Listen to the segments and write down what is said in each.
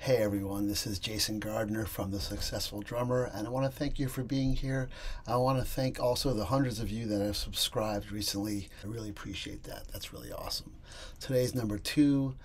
Hey everyone, this is Jason Gardner from The Successful Drummer, and I want to thank you for being here. I want to thank also the hundreds of you that have subscribed recently. I really appreciate that. That's really awesome. Today's number two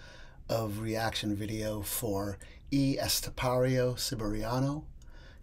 of reaction video for E. Estepario Siberiano.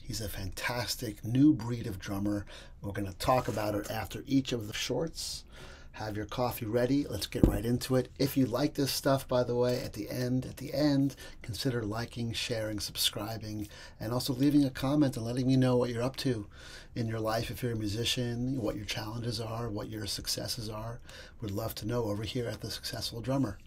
He's a fantastic new breed of drummer. We're going to talk about it after each of the shorts have your coffee ready. Let's get right into it. If you like this stuff, by the way, at the end, at the end, consider liking, sharing, subscribing, and also leaving a comment and letting me know what you're up to in your life if you're a musician, what your challenges are, what your successes are. Would love to know over here at the Successful Drummer.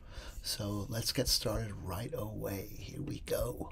So let's get started right away. Here we go.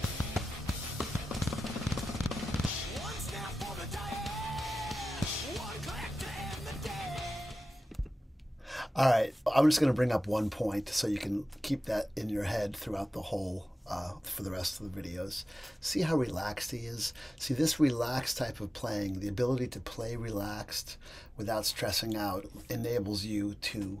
All right, I'm just going to bring up one point so you can keep that in your head throughout the whole uh, for the rest of the videos. See how relaxed he is? See, this relaxed type of playing, the ability to play relaxed without stressing out, enables you to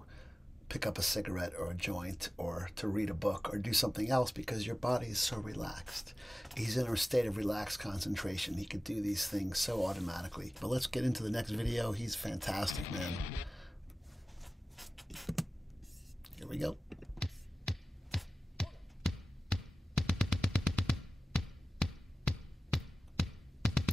pick up a cigarette or a joint or to read a book or do something else because your body is so relaxed. He's in a state of relaxed concentration. He could do these things so automatically. But let's get into the next video. He's fantastic, man. Here we go.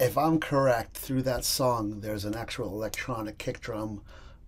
If I'm correct, through that song, there's an actual electronic kick drum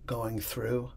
going through.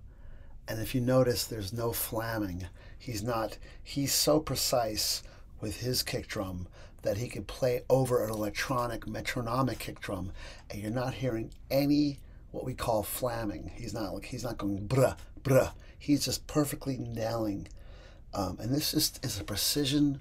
And if you notice, there's no flamming. He's not, he's so precise with his kick drum that he could play over an electronic metronomic kick drum and you're not hearing any what we call flamming. He's not like, he's not going bruh, bruh. He's just perfectly nailing. Um, and this just is a precision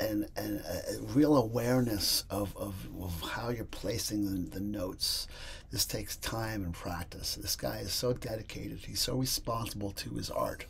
and, and a real awareness of, of, of how you're placing the, the notes. This takes time and practice. This guy is so dedicated. He's so responsible to his art.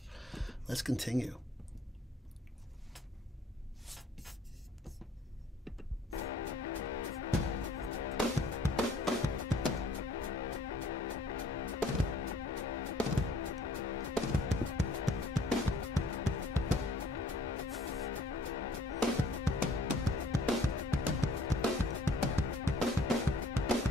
Let's continue.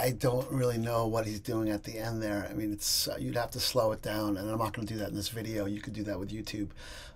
I, don't really know what he's doing at the end there. I mean, it's uh, you'd have to slow it down, and I'm not going to do that in this video. You could do that with YouTube.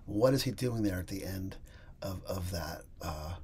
What is he doing there at the end of, of that uh,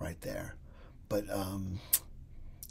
right there? But um,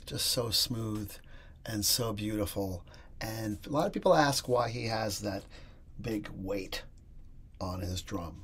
just so smooth and so beautiful. And a lot of people ask why he has that big weight on his drum.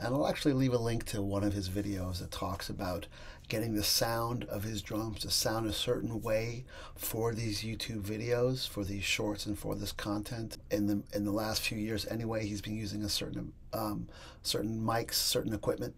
And I'll actually leave a link to one of his videos that talks about getting the sound of his drums to sound a certain way for these YouTube videos, for these shorts, and for this content. In the in the last few years, anyway, he's been using a certain um, certain mics, certain equipment.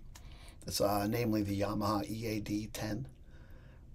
It's uh, namely the Yamaha EAD 10,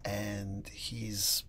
and he's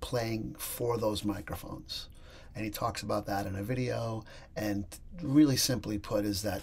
playing for those microphones. And he talks about that in a video. And really simply put, is that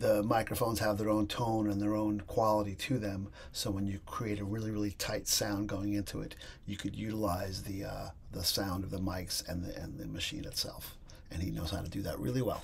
the microphones have their own tone and their own quality to them. So when you create a really, really tight sound going into it, you could utilize the, uh, the sound of the mics and the, and the machine itself. And he knows how to do that really well.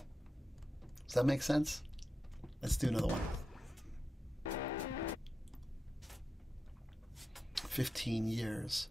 Does that make sense? Let's do another one. 15 years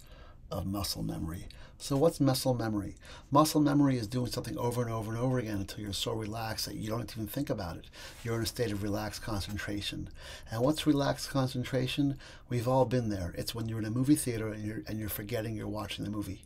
of muscle memory. So what's muscle memory? Muscle memory is doing something over and over and over again until you're so relaxed that you don't even think about it. You're in a state of relaxed concentration. And what's relaxed concentration? We've all been there. It's when you're in a movie theater and you're, and you're forgetting you're watching the movie.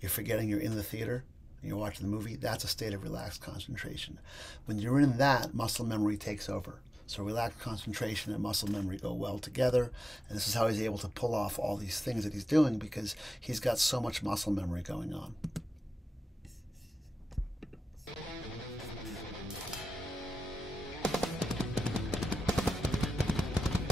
You're forgetting you're in the theater and you're watching the movie. That's a state of relaxed concentration. When you're in that, muscle memory takes over. So relaxed concentration and muscle memory go well together. And this is how he's able to pull off all these things that he's doing because he's got so much muscle memory going on.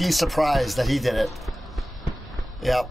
He's surprised that he did it. Yep.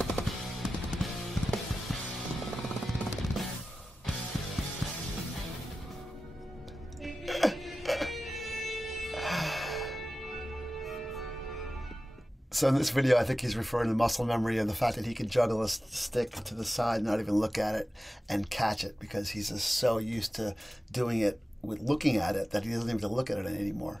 So in this video, I think he's referring to muscle memory and the fact that he can juggle a stick to the side, not even look at it, and catch it because he's just so used to doing it with looking at it that he doesn't even look at it anymore.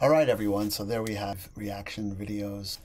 All right, everyone. So there we have reaction videos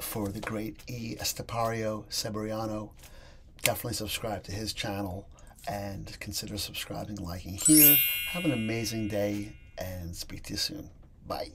for the great E. Estepario Seberiano. Definitely subscribe to his channel and consider subscribing, liking here. Have an amazing day and speak to you soon. Bye.